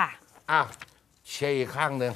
ค่ะอะเชยร์อีกข้างหนึ่ง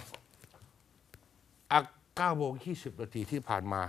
อะ9โมง20นาทีที่ผ่านมา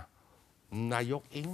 นายกอิง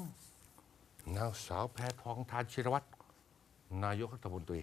นางสาวแพทองทานชินวัตรนายกรัฐมนตรี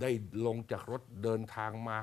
ได้ลงจากรถเดินทางมา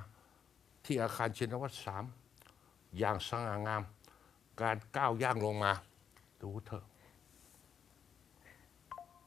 ที่อาคารชินวัตรสามอย่างสง่างาม การก้าวย่างลงมา ดูเถอะ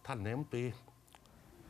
ท่านเนมตรี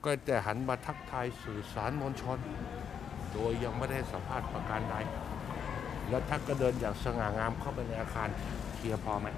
ก็แต่หันมาทักทายสื่อสารมวลชน โดยยังไม่ได้สัมภาษณ์ประการใด แล้วท่านก็เดินอย่างสง่างามเข้าไปในอาคารเคลียร์พอไหม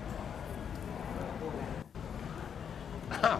อ้าว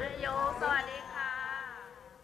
นายกสวัสดีค่ะ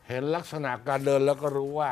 เห็นลักษณะการเดินแล้วก็รู้ว่า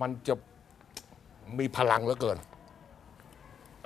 มันจะมีพลังเหลือเกิน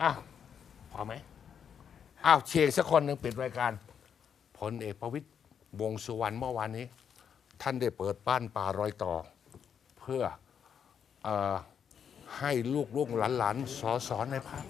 อ้าว พอไหม อ้าวเชงสักคนหนึ่งปิดรายการพลเอกประวิตยวงษ์สุวรรณเมื่อวานนี้ ท่านได้เปิดบ้านป่ารอยต่อเพื่ออให้ลูกลูกหลานหลานๆสอสอนในภาค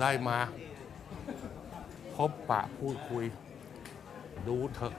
ได้มาพบปะพูดคุย ดูเถอะ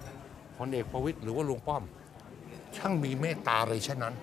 พลเอกประวิตยหรือว่าลุงป้อม ช่างมีเมตตาเลยเช่นนั้น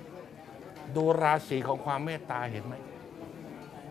ดูราศีของความเมตตาเห็นไหม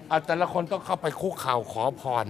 อะแต่ละคนต้องเข้าไปคุกเข่าวขอพร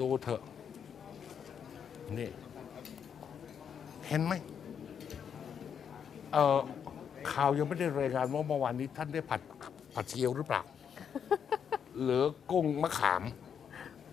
ดูเถอะ นี่ เห็นไหมเออ ข่าวยังไม่ได้รายงานว่าเมื่อวานนี้ท่านได้ผัดผัดเชียวหรือเปล่า หรือกุ้งมะขาม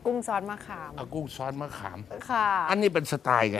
กุ้งซอสมะขาม เอากุ้งซ้อนมะขาม ค่ะ อันนี้เป็นสไตล์ไง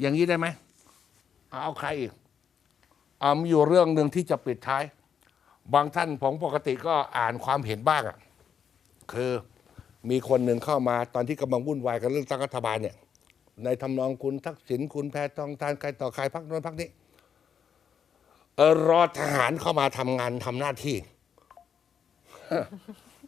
อย่างนี้ได้ไหมเอาใครอีกเอามีอยู่เรื่องหนึ่งที่จะปิดท้าย บางท่านผมปกติก็อ่านความเห็นบ้างอะคือมีคนหนึ่งเข้ามาตอนที่กำลังวุ่นวายกันเรื่องตั้งรัฐบาลเนี่ย ในทำนองคุณทักษิณคุณแพทองทานใครต่อใครพักโน้นพักนี้เออ รอทหารเข้ามาทำงานทำหน้าที่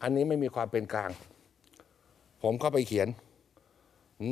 อันนี้ไม่มีความเป็นกลาง ผมเข้าไปเขียน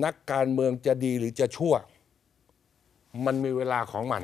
นักการเมืองจะดีหรือจะชั่ว มันมีเวลาของมัน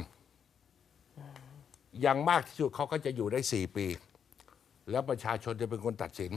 อย่างมากที่สุดเขาก็จะอยู่ได้สี่ปี แล้วประชาชนจะเป็นคนตัดสิน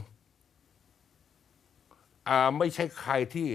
อ่าไม่ใช่ใครที่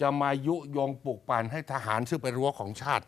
จะมายุยงปลุกปั่นให้ทหารซึ่งเป็นรั้วของชาติ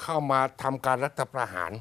เข้ามาทำการรัฐประหาร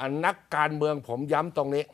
อันนักการเมืองผมย้ำตรงนี้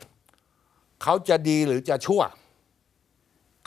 เขาจะดีหรือจะชั่ว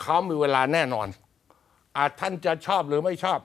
เขามีเวลาแน่นอน อาท่านจะชอบหรือไม่ชอบ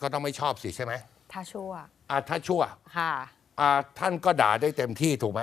ก็ต้องไม่ชอบสิใช่ไหมถ้าชั่วอาถ้าชั่วค่ะอาท่านก็ด่าได้เต็มที่ถูกไหม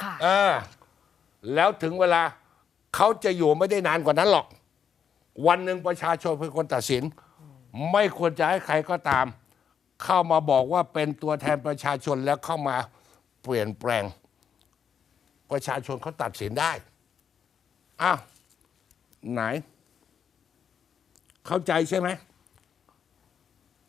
ค่ะ เออแล้วถึงเวลาเขาจะอยู่ไม่ได้นานกว่านั้นหรอก วันหนึ่งประชาชนเป็นคนตัดสิน ไม่ควรจะให้ใครก็ตาม เข้ามาบอกว่าเป็นตัวแทนประชาชนแล้วเข้ามา เปลี่ยนแปลง ประชาชนเขาตัดสินได้ อ้าว ไหน เข้าใจใช่ไหม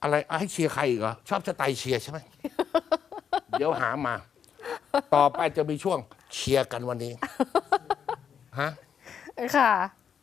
อะไรอะให้เชียร์ใครอีกเหรอ ชอบสไตล์เชียร์ใช่ไหม เดี๋ยวหามา ต่อไปจะมีช่วงเชียร์กันวันนี้ ฮะ ค่ะ